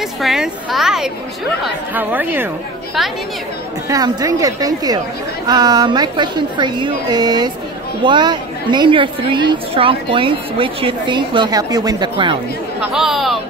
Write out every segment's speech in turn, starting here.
Miss France. Hi, bonjour. How are you? Fine, and you? I'm doing good, thank you. Uh, my question for you is, what name your three strong points which you think will help you win the crown? Oh,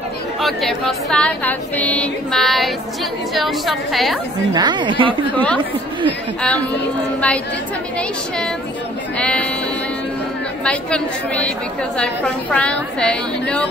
okay. First start, I think my ginger short hair, Nice. of course, um, my determination, and my country because I'm from France, and you know,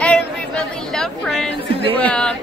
everybody loves France in the world.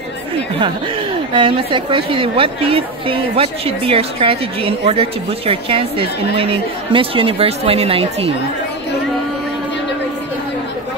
and my second question is, what do you think? What should be your strategy in order to boost your chances in winning Miss Universe 2019?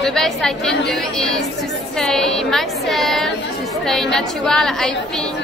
The best I can do is to stay myself, to stay natural. I think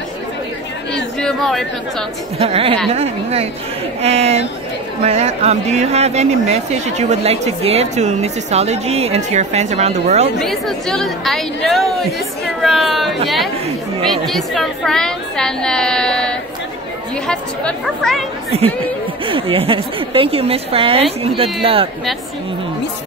is the more important. All right, Yeah. nice. And um, do you have any message that you would like to give to Missosology and to your fans around the world? Jules. I know this hero. Yes, big kiss from France, and uh, you have to vote for France. Please. yes. Thank you, Miss France, Thank and good luck. Merci. Miss